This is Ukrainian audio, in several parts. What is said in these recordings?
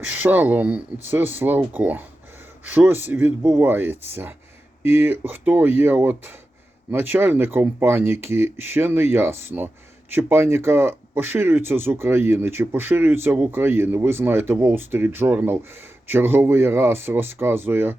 Шалом, це Славко. Щось відбувається. І хто є от начальником паніки, ще не ясно. Чи паніка поширюється з України, чи поширюється в Україну. Ви знаєте, Wall Street Journal черговий раз розказує,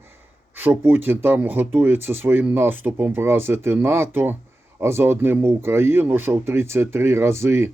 що Путін там готується своїм наступом вразити НАТО, а заодним Україну, що в 33 рази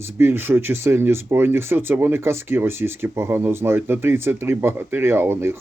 збільшує чисельність збройних сил. Це вони казки російські погано знають. На 33 богатиря у них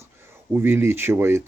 увеличує.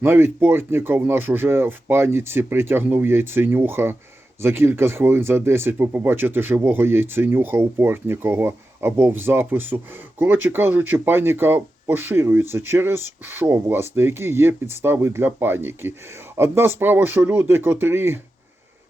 Навіть Портніков наш уже в паніці притягнув яйценюха. За кілька хвилин, за 10 ви побачите живого яйценюха у Портнікова або в запису. Коротше кажучи, паніка поширюється через що, власне, які є підстави для паніки. Одна справа, що люди, котрі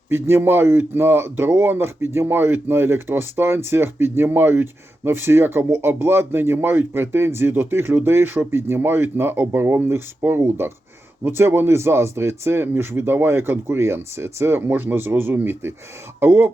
піднімають на дронах, піднімають на електростанціях, піднімають на всіякому обладнанні, мають претензії до тих людей, що піднімають на оборонних спорудах. Ну, це вони заздрять, це міжвідова конкуренція, це можна зрозуміти. Але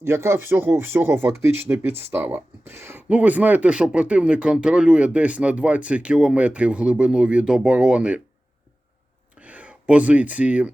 яка всього, всього фактична підстава? Ну, ви знаєте, що противник контролює десь на 20 кілометрів глибину від оборони позиції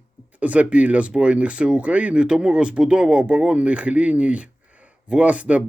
запілля Збройних сил України, тому розбудова оборонних ліній, власне,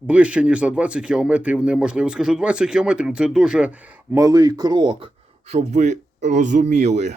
ближче, ніж за 20 кілометрів неможливо. Скажу, 20 кілометрів це дуже малий крок, щоб ви розуміли.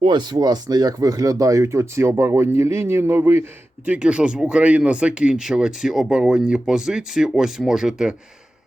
Ось, власне, як виглядають оці оборонні лінії нові. Тільки що Україна закінчила ці оборонні позиції. Ось можете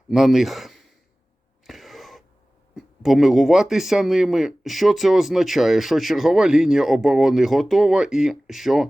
на них помилуватися ними. Що це означає? Що чергова лінія оборони готова і що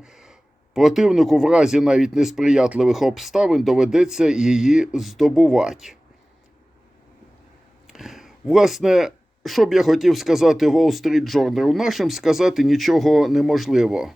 противнику в разі навіть несприятливих обставин доведеться її здобувати. Власне, що б я хотів сказати Wall Street Journal, нашим сказати нічого неможливо.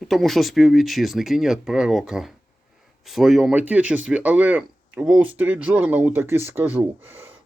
Ну, Тому що співвітчизники, нет пророка в своєму отечестві, але Wall Street Journal таки скажу,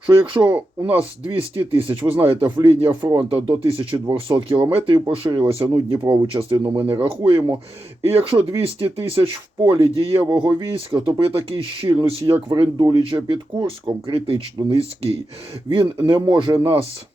що якщо у нас 200 тисяч, ви знаєте, лінія фронту до 1200 кілометрів поширилася, ну Дніпрову частину ми не рахуємо. І якщо 200 тисяч в полі дієвого війська, то при такій щільності, як в Рендуліча під Курском, критично низький, він не може нас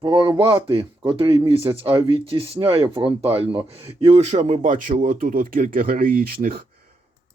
прорвати котрий місяць, а відтісняє фронтально. І лише ми бачили тут от кілька героїчних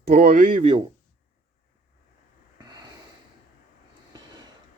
проривів.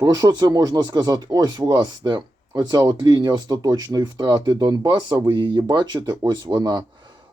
Про що це можна сказати? Ось, власне, оця от лінія остаточної втрати Донбаса, ви її бачите, ось вона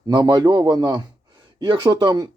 намальована. І якщо там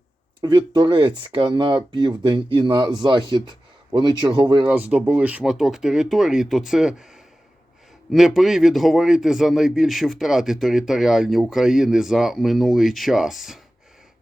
від Турецька на південь і на захід вони черговий раз здобули шматок території, то це не привід говорити за найбільші втрати територіальні України за минулий час.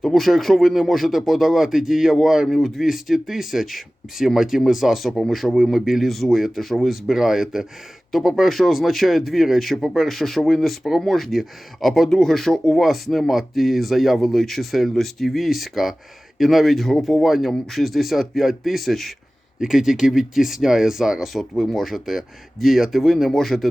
Тому що якщо ви не можете подолати дієву армію в 200 тисяч всіма тими засобами, що ви мобілізуєте, що ви збираєте, то, по-перше, означає дві речі: по-перше, що ви не спроможні, а по-друге, що у вас нема тієї заявленої чисельності війська, і навіть групуванням 65 тисяч, яке тільки відтісняє зараз, от ви можете діяти, ви не можете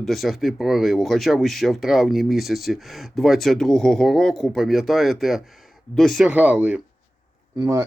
досягти прориву. Хоча ви ще в травні місяці 22-го року, пам'ятаєте, досягали на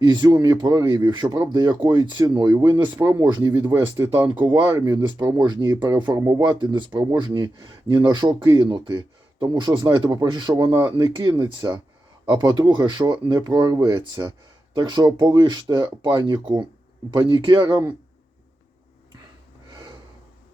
Ізюмі проривів, щоправда, якою ціною. Ви не спроможні відвести танкову армію, не спроможні її переформувати, не спроможні ні на що кинути. Тому що, знаєте, по-перше, що вона не кинеться, а по-друге, що не прорветься. Так що полиште паніку панікерам,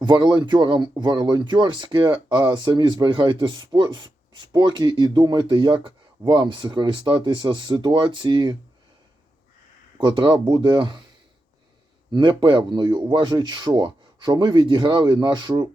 варлонтерам варлонтерське, а самі зберігайте спокій і думайте, як вам скористатися з ситуації, котра буде непевною. Уважить, що? Що ми відіграли нашу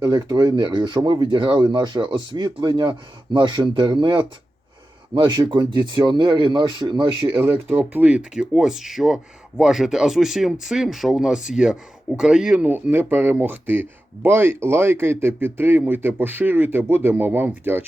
електроенергію, що ми відіграли наше освітлення, наш інтернет, наші кондиціонери, наші, наші електроплитки. Ось що важите. А з усім цим, що у нас є, Україну не перемогти. Бай, лайкайте, підтримуйте, поширюйте, будемо вам вдячні.